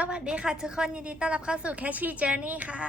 สวัสดีค่ะ ทุกคนยินดีต้อนรับเข้าสู่แคชชี่เจอร์นี่ค่ะ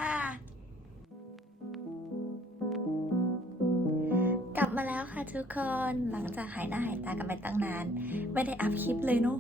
กลับมาแล้วค่ะทุกคนหลังจากหายหน้าหายตากันไปตั้งนาน ไม่ได้อัพคลิปเลยเนาะ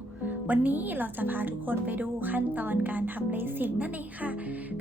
วันนี้เราจะพาทุกคนไปดูขั้นตอนการทำเลสิกนั่นเองค่ะ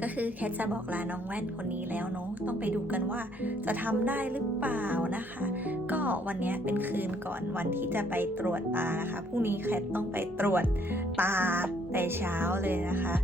ก็คือแคทจะบอกลาน้องแว่นคนนี้แล้วเนาะต้องไปดูกันว่าจะทำได้หรือเปล่านะคะ ก็วันนี้เป็นคืนก่อนวันที่จะไปตรวจตานะคะพรุ่งนี้แคทต้องไปตรวจตาแต่เช้าเลยนะคะ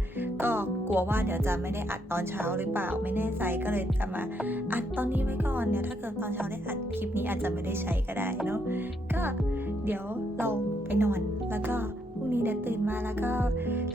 ก็กลัวว่าเดี๋ยวจะไม่ได้อัดตอนเช้าหรือเปล่าไม่แน่ใจก็เลยจะมาอัดตอนนี้ไว้ก่อนเนี่ยถ้าเกิดตอนเช้าได้อัดคลิปนี้อาจจะไม่ได้ใช้ก็ได้เนาะก็เดี๋ยวเราไปนอนแล้วก็ นี้เดี๋ยวตื่นมาแล้วก็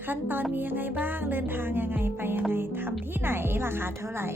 ขั้นตอนมียังไงบ้าง เดินทางยังไงไปยังไงทำที่ไหนราคาเท่าไหร่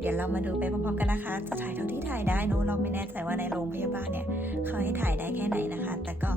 เดี๋ยวเรามาดูไปพร้อมๆกันนะคะ จะถ่ายเท่าที่ถ่ายได้นอะเราไม่แน่ใจว่าในโรงพยาบาลเนี่ยเขาให้ถ่ายได้แค่ไหนนะคะ แต่ก็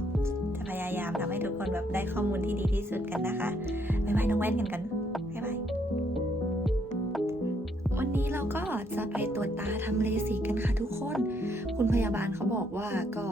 จะพยายามทำให้ทุกคนแบบได้ข้อมูลที่ดีที่สุดกันนะคะบ๊ายบายน้องแว่นกันกันบ๊ายบายวันนี้เราก็จะไปตรวจตาทำเลสิกกันค่ะทุกคน คุณพยาบาลเขาบอกว่าก็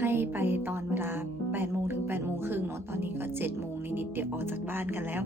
ให้ไปตอนเวลา8โมงถึง8โมงครึ่งเนาะตอนนี้ก็7โมงนิดๆเดี๋ยวออกจากบ้านกันแล้ว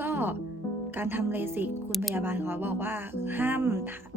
ก็การทำเลสิกคุณพยาบาลเขาบอกว่าห้าม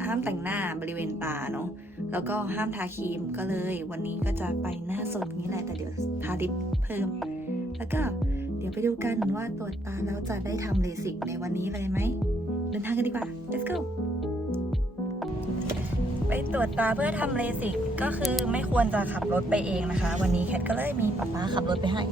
ห้ามแต่งหน้าบริเวณตาเนาะแล้วก็ห้ามทาครีมก็เลย วันนี้ก็จะไปหน้าสดนี้แหละแต่เดี๋ยวทาลิปเพิ่ม แล้วก็เดี๋ยวไปดูกันว่าตรวจตาแล้วจะได้ทำเลสิกในวันนี้เลยไหมเดินทางกันดีกว่า let's go ไปตรวจตาเพื่อทำเลสิกก็คือไม่ควรจะขับรถไปเองนะคะ วันนี้แคทก็เลยมีป๊าป๊าขับรถไปให้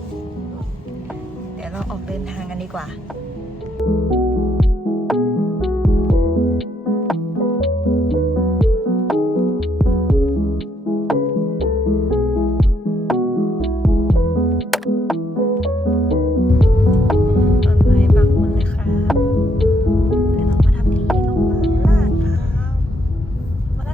เดี๋ยวเราออกเดินทางกันดีกว่าต้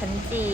ชั้นจี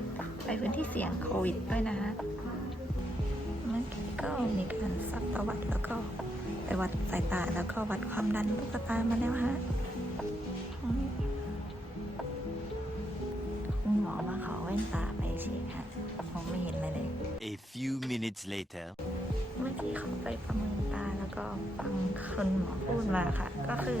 ก็ฟังคุณหมอพูดมาค่ะ ก็คือ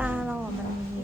ตาเรามันมี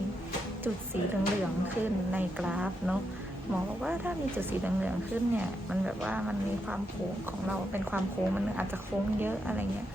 จุดสีเหลืองๆขึ้นในกราฟเนาะหมอบอกว่าถ้ามีจุดสีเหลืองๆขึ้นเนี่ย มันแบบว่ามันมีความโค้งของเราเป็นความโค้งมันอาจจะโค้งเยอะอะไรเงี้ย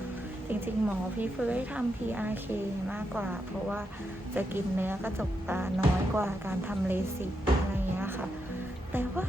จริงๆ หมอพี่เฟื้ให้ทำ PRK มากกว่า เพราะว่าจะกินเนื้อกระจกตาน้อยกว่าการทำเลสิกอะไรเงี้ยค่ะ แต่ว่า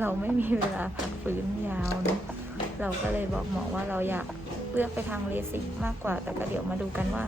เราไม่มีเวลาพักฟื้นยาวเนอะเราก็เลยบอกหมอว่าเราอยาก เลือกไปทางเลสิกมากกว่า แต่ก็เดี๋ยวมาดูกันว่า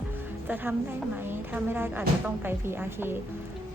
จะทำได้ไหม ถ้าไม่ได้ก็อาจจะต้องไป PRK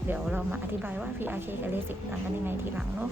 เดี๋ยวเรามาอธิบายว่า PRK กับเลสิกต่างกันยังไงทีหลังเนาะ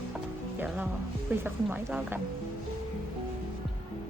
เดี๋ยวเราคุยกับคุณหมออีกรอบกัน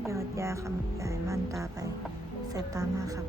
หยอดยาคำยายม่านตาไปแสบตามากครับ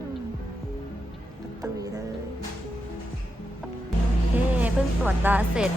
อืมประตุยเลยเฮ้เพิ่งตรวจตาเสร็จ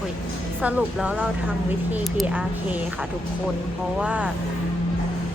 อุ๊ยสรุปแล้วเราทำวิธี PRK ค่ะทุกคน เพราะว่า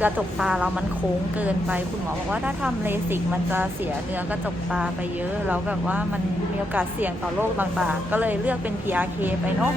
กระจกตาเรามันโค้งเกินไป คุณหมอบอกว่าถ้าทำเลสิกมันจะเสียเนื้อกระจกตาไปเยอะ แล้วแบบว่ามันมีโอกาสเสี่ยงต่อโรคต่างๆ ก็เลยเลือกเป็น PRK ไปเนาะ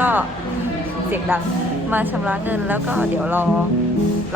ก็เสียงดังมาชำระเงิน แล้วก็เดี๋ยวรอ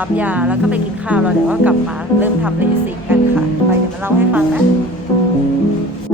รับยาแล้วก็ไปกินข้าวแล้วเดี๋ยวก็กลับมาเริ่มทำเลสิกกันค่ะ ไปเดี๋ยวมาเล่าให้ฟังนะ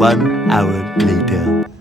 One hour later.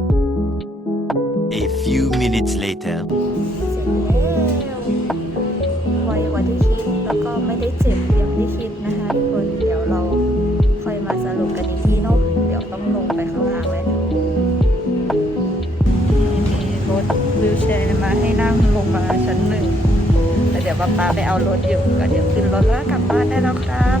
ยวป๊าป๊าไปเอารถอยู่ก็เดี๋ยวขึ้นรถแล้วกลับบ้านได้แล้วครับ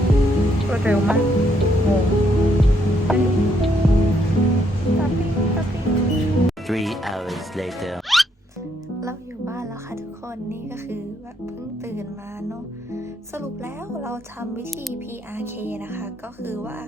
รวดเร็วมากงงตับปิ้งตับปิ้ง Three hours later. คนนี่ก็คือแบบเพิ่งตื่นมาเนาะสรุปแล้วเราทำวิธี PRK นะคะ ก็คือว่า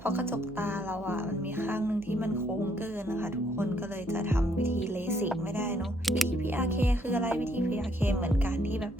พอกระจกตาเราอะมันมีข้างหนึ่งที่มันโค้งเกินนะคะ ทุกคนก็เลยจะทำวิธีเลสิกไม่ได้เนาะวิธี PRK คืออะไรวิธี PRK เหมือนการที่แบบ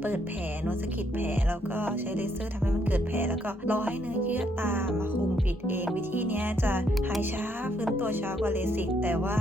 เปิดแผลเนาะสะกิดแผลแล้วก็ใช้เลเซอร์ทำให้มันเกิดแผลแล้วก็รอให้เนื้อเยื่อตามาคุมปิดเอง วิธีนี้จะหายช้าฟื้นตัวช้ากว่าเลสิกแต่ว่า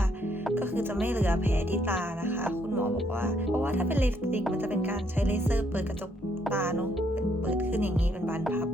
ก็คือจะไม่เหลือแผลที่ตานะคะคุ หมอบอกว่า เพราะว่าถ้าเป็นเลสิกมันจะเป็นการใช้เลเซอร์เปิดกระจกตาเนอะเป็นเปิดขึ้นอย่างนี้เป็นบานพับ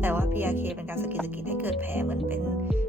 แต่ว่า PRK เป็นการสะกิดสกิดให้เกิดแผลเหมือนเป็น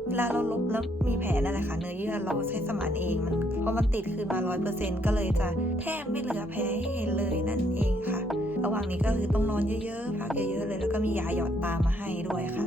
เวลาเราลบแล้วมีแผลนั่นแหละค่ะเนื้อเยื่อเราใช้สมานเองมันพอมันติดคืนมา 100%ก็เลยจะแทบไม่เหลือแผลให้เห็นเลยนั่นเองค่ะ ระหว่างนี้ก็คือต้องนอนเยอะๆพักเยอะๆเลย แล้วก็มียาหยอดตามาให้ด้วยค่ะ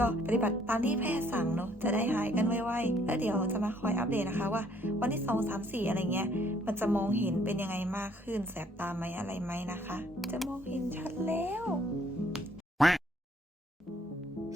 ก็ปฏิบัติตามที่แพทย์สั่งเนาะจะได้หายกันไวๆแล้วเดี๋ยวจะมาคอยอัปเดตนะคะว่า วันที่ 2 3 4 อะไรเงี้ย มันจะมองเห็นเป็นยังไงมากขึ้นแสบตาไหมอะไรไหมนะคะ จะมองเห็นชัดแล้ว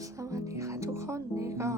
สวัสดีค่ะทุกคนนี่ก็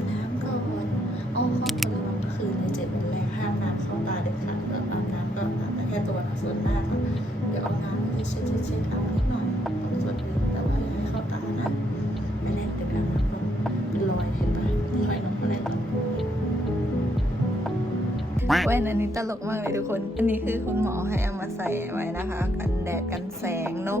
แว่นอันนี้ตลกมากเลยทุกคน อันนี้คือคุณหมอให้เอามาใส่ไว้นะคะ กันแดดกันแสงเนาะ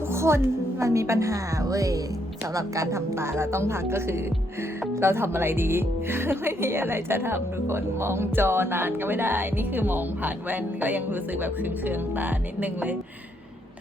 ทุกคนมันมีปัญหาเว้ยสำหรับการทำตาเราต้องพักก็คือ เราทำอะไรดี ไม่มีอะไรจะทำทุกคนมองจอนานก็ไม่ได้ นี่คือมองผ่านแว่นก็ยังรู้สึกแบบเคืองๆตานิดนึงเลย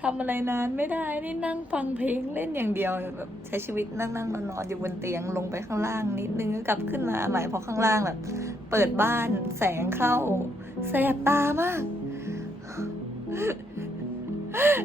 ทำอะไรนานไม่ได้นี่นั่งฟังเพลงเล่นอย่างเดียวแบบใช้ชีวิตนั่งนั่งนอนนอนอยู่บนเตียงลงไปข้างล่างนิดนึงก็กลับขึ้นมาใหม่เพราะข้างล่างแบบเปิดบ้านแสงเข้า แสบตามาก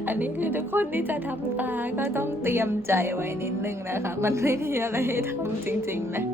อันนี้คือทุกคนที่จะทำตาก็ต้องเตรียมใจไว้นิดนึงนะคะ มันไม่มีอะไรให้ทำจริง ๆ นะ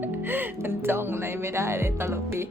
มันจ้องอะไรไม่ได้เลยตลกดี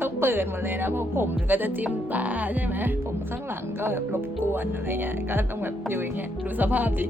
ต้องเปิดหมดเลยนะเพราะผมก็จะจิ้มตาใช่ไหมผมข้างหลังก็แบบรบกวนอะไรเงี้ยก็ต้องแบบอยู่อย่างเงี้ยดูสภาพดิ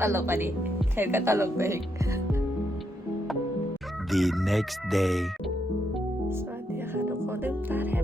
ตลกอะดิเห็นก็ตลกเลย The next day. สวัสดีค่ะทุกคนลืมตาแทบไม่ขึ้น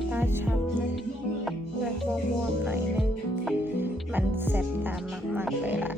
จะตาช้ำนะแบบบวมๆหน่อยนึงมันแสบตามากๆเลยล่ะ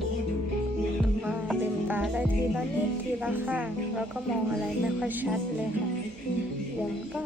ว่าลืมตาได้ทีละนิดทีละข้างแล้วก็มองอะไรไม่ค่อยชัดเลยค่ะเดี๋ยวก็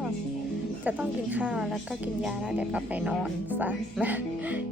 จะต้องกินข้าวแล้วก็กินยาแล้วเดี๋ยวก็ไปนอนซะนะ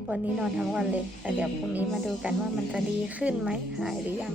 วันนี้นอนทั้งวันเลยแต่เดี๋ยวพรุ่งนี้มาดูกันว่ามันจะดีขึ้นไหมหายหรือยัง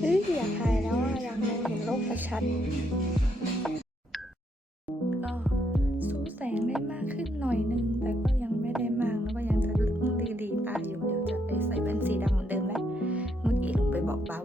เฮ้ยอยากหายแล้วอะอยากมองเห็นโลกชัด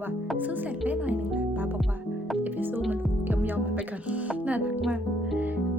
ว่าสู้แสงได้หน่อยนึงแหละป้าบอกว่าอย่าไปสู้มันยอมยอมๆมันไปก่อนน่ารักมาก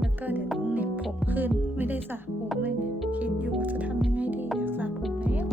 แล้วก็เดี๋ยวต้องเหน็บผมขึ้นไม่ได้สระผมเลยเนี่ยคิดอยู่ว่าจะทำยังไงดีอยากสระผมแล้ว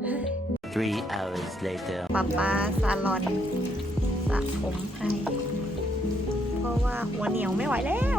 เฮ้ย Three hours later. ป้าป้าซาลอนสระผมให้เพราะว่าหัวเหนียวไม่ไหวแล้ว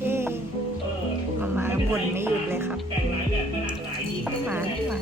เย่มามาบ่นไม่หยุดเลยครับหมาหมา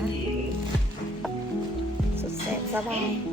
สุดแสนสบาย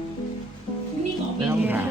ไม่ต้องหา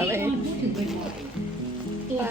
อะไรว้า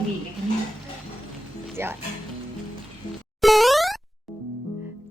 วยอด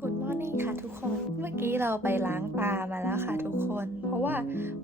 Good morning ค่ะทุกคน เมื่อกี้เราไปล้างตามาแล้วค่ะทุกคน เพราะว่า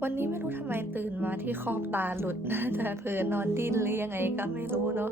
วันนี้ไม่รู้ทำไมตื่นมาที่ขอบตาหลุดน่าจะเผลอนอนดิ้นหรือยังไงก็ไม่รู้เนาะ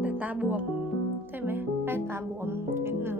แต่ตาบวมใช่ไหมใต้ตาบวมนิดนึง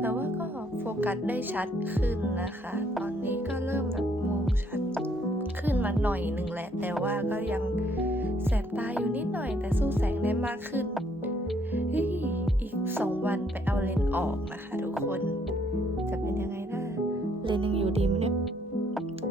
แต่ว่าก็โฟกัสได้ชัดขึ้นนะคะ ตอนนี้ก็เริ่มแบบ ขึ้นมาหน่อยหนึ่งแหละ แต่ว่าก็ยังแสบตาอยู่นิดหน่อย แต่สู้แสงได้มากขึ้น อีกสองวันไปเอาเลนออกนะคะทุกคน จะเป็นยังไงนะเลนยังอยู่ดีไหมเนี่ย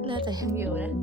น่าจะยังอยู่นะ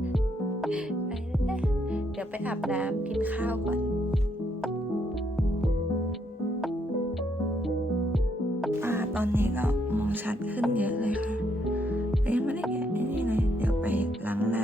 เดี๋ยวไปอาบน้ำกินข้าวก่อนตาตอนนี้ก็มองชัดขึ้นเยอะเลยค่ะแต่ยังไม่ได้แกะ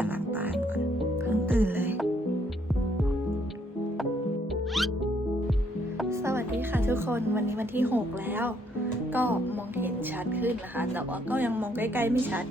หล้างตาก่อนเพิ่งตื่นเลย สวัสดีค่ะทุกคนวันนี้วันที่ 6 แล้ว ก็มองเห็นชัดขึ้นนะคะ แต่ว่าก็ยังมองใกล้ๆไม่ชัด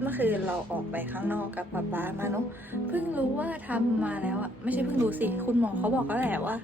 เมื่อคืนเราออกไปข้างนอกกับป๊าป๊ามาเนาะเพิ่งรู้ว่าทำมาแล้วอะไม่ใช่เพิ่งรู้สิคุณหมอเขาบอกก็แหละว่า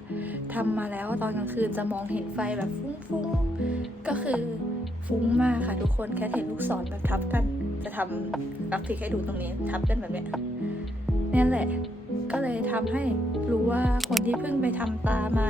ทำมาแล้วตอนกลางคืนจะมองเห็นไฟแบบฟุ้งๆก็คือฟุ้งมากค่ะทุกคนแค่เห็นลูกศรแบบทับกัน จะทำกราฟิกให้ดูตรงนี้ทับกันแบบเนี้ยนี่แหละ ก็เลยทำให้รู้ว่าคนที่เพิ่งไปทำตามา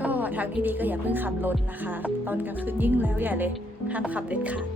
ก็ทางที่ดีก็อย่าเพิ่งขับรถนะคะ ตอนกลางคืนยิ่งแล้วอย่าเลยห้ามขับเด็ดขาด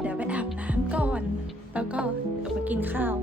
เดี๋ยวไปอาบน้ำก่อน แล้วก็เดี๋ยวมากินข้าว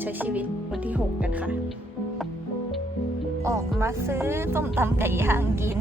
ใช้ชีวิตวันที่ 6 กันค่ะ ออกมาซื้อส้มตำไก่ย่างกิน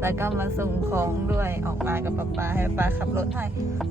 แล้วก็มาส่งของด้วยออกมากับป๊าป๊าให้ป๊าขับรถให้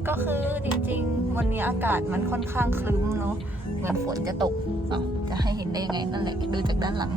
ก็คือจริงๆ วันนี้อากาศมันค่อนข้างครึ้มเนาะเหมือนฝนจะตกอ๋อจะให้เห็นได้ยังไงนั่นแหละดูจากด้านหลัง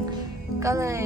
ก็เลย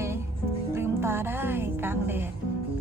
ลืมตาได้กลางแดด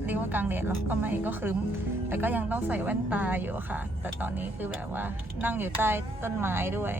เรียกว่ากลางแดดหรอกก็ไม่ก็ครึ้ม แต่ก็ยังต้องใส่แว่นตาอยู่ค่ะ แต่ตอนนี้คือแบบว่านั่งอยู่ใต้ต้นไม้ด้วย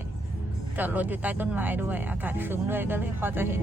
จอดรถอยู่ใต้ต้นไม้ด้วย อากาศครึ้มด้วยก็เลยพอจะเห็น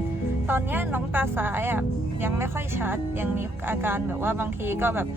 ตอนนี้น้องตาซ้ายอะ ยังไม่ค่อยชัด ยังมีอาการแบบว่าบางทีก็แบบ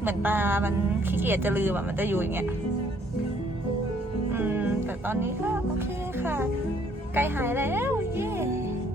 เหมือนตา มันขี้เกียจจะลืมอะมันจะอยู่อย่างเงี้ย อืม แต่ตอนนี้ก็โอเคค่ะ ใกล้หายแล้วเย่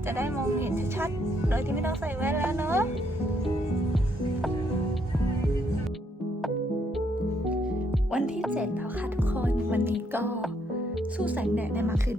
จะได้มองเห็นชัดๆ โดยที่ไม่ต้องใส่แว่นแล้วเนอะวันที่7แล้วค่ะทุกคน วันนี้ก็สู้แสงแดดได้มากขึ้น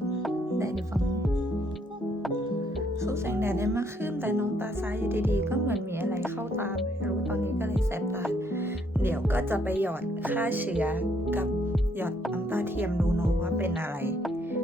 แดดอยู่ฝั่ง สู้แสงแดดได้มากขึ้น แต่น้องตาซ้ายอยู่ดีๆ ก็เหมือนมีอะไรเข้าตาไม่รู้ตอนนี้ก็เลยแสบตา เดี๋ยวก็จะไปหยอดฆ่าเชื้อกับหยอดน้ำตาเทียมดูเนาะว่าเป็นอะไร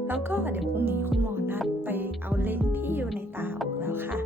แล้วก็เดี๋ยวพรุ่งนี้คุณหมอนัดไปเอาเลนส์ที่อยู่ในตาออกแล้วค่ะ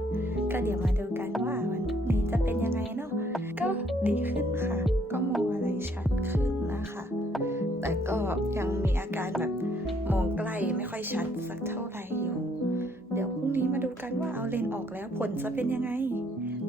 ก็เดี๋ยวมาดูกันว่าวันพรุ่งนี้จะเป็นยังไงเนาะก็ดีขึ้นค่ะ ก็มองอะไรชัดขึ้นนะคะ แต่ก็ยังมีอาการแบบมองใกล้ไม่ค่อยชัดสักเท่าไหร่ กันว่าเอาเลนออกแล้วผลจะเป็นยังไง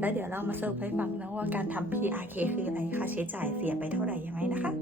แล้วเดี๋ยวเรามาสรุปให้ฟังนะว่าการทำ PRK คืออะไรค่าใช้จ่ายเสียไปเท่าไหร่ยังไงนะคะ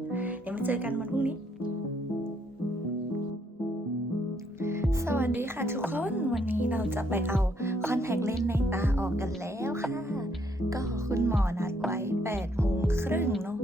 เดี๋ยวมาเจอกันวันพรุ่งนี้ สวัสดีค่ะทุกคนวันนี้เราจะไปเอาคอนแทคเลนส์ในตาออกกันแล้วค่ะ ก็คุณหมอนัดไว้8โมงครึ่งเนาะ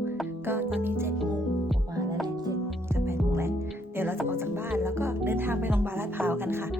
ก็ตอนนี้7โมงกว่าแล้วแหละ7โมงจะ8โมงแล้วเดี๋ยวเราจะออกจากบ้านแล้วก็เดินทางไปโรงพยาบาลลาดพร้าวกันค่ะ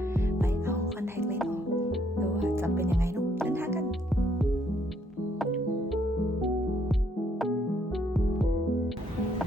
ว่าจะเป็นยังไงเนาะเดินทางกัน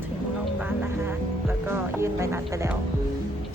ถึงโรงพยาบาลแล้วฮะแล้วก็ยื่นใบนัดไปแล้ว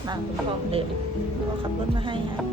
มาคุณพ่อเองเขาขับรถมาให้ฮะ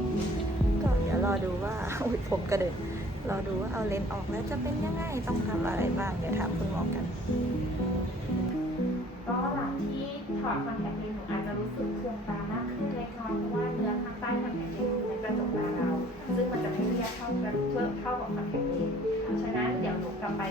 ก็เดี๋ยวรอดูว่าอุ้ยผมกระเด็นรอดูว่าเอาเลนส์ออกแล้วจะเป็นยังไงต้องทำอะไรบ้างเดี๋ยวถามคุณหมอกันก็หลังที่ถอดคอนแทคเลนส์หนูอาจจะรู้สึกเคืองตามากขึ้นเล็กน้อยเพราะว่า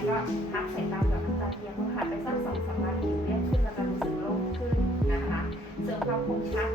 ก็พักสายตากับน้ำตาเทียมเมื่อผ่านไปสักสองสามวันผิวเรียบขึ้นเราจะรู้สึกโล่งขึ้นนะคะ เสริมความคมชัด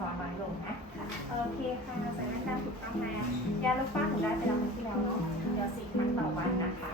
ซอมน้อยลงนะ โอเคค่ะส่หน้ากากถูกต้องนะยาลดฝ้าหนูได้ไปแล้วเมื่อที่แล้วเนาะเดี๋ยวสี่ครั้งต่อวันนะคะ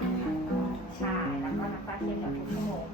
ใช่แล้วก็น้ำตาเทียมเดี๋ยวทุกชั่วโมง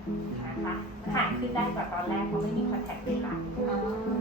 นะคะหายขึ้นได้กว่าตอนแรกเพราะไม่มีคอนแทคเลนส์ละ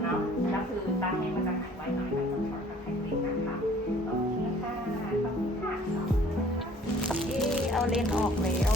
เนาะแล้วคือตาให้มันจะหายไวหน่อยหลังจากถอดคอนแทคเลนส์นะคะโอเคค่ะขอบคุณค่ะขอบคุณค่ะที่เอาเลนออกแล้ว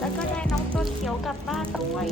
แล้วก็ได้น้องตัวเขียวกลับบ้านด้วย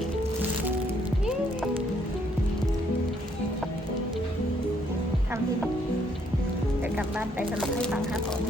ทำที่เดี๋ยวกลับบ้านไปสรุปให้ฟังค่ะผม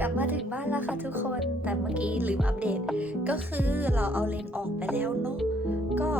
กลับมาถึงบ้านแล้วค่ะทุกคนแต่เมื่อกี้ลืมอัปเดต ก็คือเราเอาเลนออกไปแล้วเนาะก็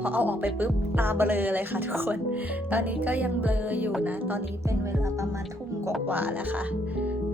พอเอาออกไปปุ๊บตาเบลอเลยค่ะทุกคน ตอนนี้ก็ยังเบลออยู่นะ ตอนนี้เป็นเวลาประมาณทุ่มกว่าๆแล้วค่ะ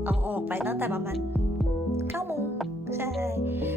เอาออกไปตั้งแต่ประมาณ ใช่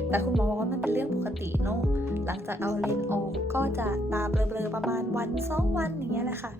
แต่คุณหมอบอกว่ามันเป็นเรื่องปกติเนาะหลังจากเอาเลนออกก็จะตาเบลอๆประมาณวันสองวันอย่างเงี้ยแหละค่ะ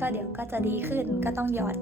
ก็เดี๋ยวก็จะดีขึ้นก็ต้องหยอด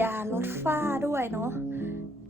ยาลดฝ้าด้วยเนาะ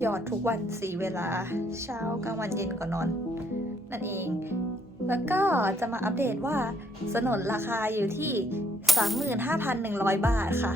หยอดทุกวันสี่เวลาเช้ากลางวันเย็นก่อนนอน นั่นเอง แล้วก็จะมาอัปเดตว่าสนนราคาอยู่ที่ 35,100 บาทค่ะ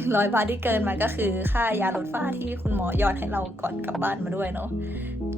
100 บาทที่เกินมาก็คือค่ายาลดฝ้าที่คุณหมอยอดให้เราก่อนกลับบ้านมาด้วยเนาะ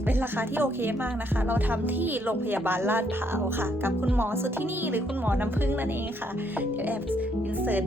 เป็นราคาที่โอเคมากนะคะ เราทำที่โรงพยาบาลลาดพร้าวค่ะ กับคุณหมอสุดที่นี่หรือคุณหมอน้ำพึ่งนั่นเองค่ะ เดี๋ยวแอบอินเสิร์ต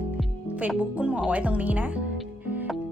Facebook คุณหมอไว้ตรงนี้นะ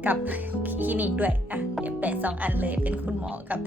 กับคลินิกด้วยอะเดี๋ยวแปะสองอันเลยเป็นคุณหมอกับ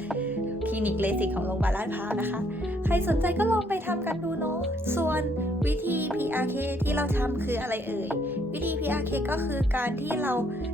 คลินิกเลสิกของโรงพยาบาลลาดพร้าวนะคะ ใครสนใจก็ลองไปทำกันดูเนาะ ส่วนวิธี PRK ที่เราทำคืออะไรเอ่ย วิธี PRK ก็คือการที่เรา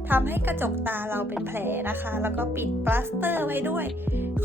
ทำให้กระจกตาเราเป็นแผลนะคะ แล้วก็ปิดปลาสเตอร์ไว้ด้วย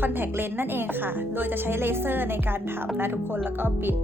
คอนแทคเลนส์นั่นเองค่ะ โดยจะใช้เลเซอร์ในการทำนะทุกคน แล้วก็ปิด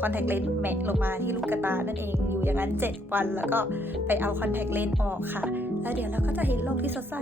คอนแทคเลนส์แมะลงมาที่ลูกตานั่นเอง อยู่อย่างนั้น 7 วันแล้วก็ไปเอาคอนแทคเลนส์ออกค่ะ แล้วเดี๋ยวเราก็จะเห็นโลกที่สดใส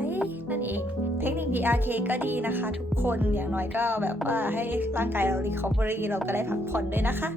นั่นเอง เทคนิค PRK ก็ดีนะคะ ทุกคนอย่างน้อยก็แบบว่าให้ร่างกายเรา recovery เราก็ได้พักผ่อนด้วยนะคะ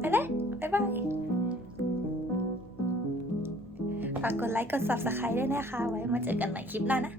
ไปเลยบ๊ายบายฝากกดไลค์กด subscribe ด้วยนะคะ ไว้มาเจอกันใหม่คลิปหน้านะ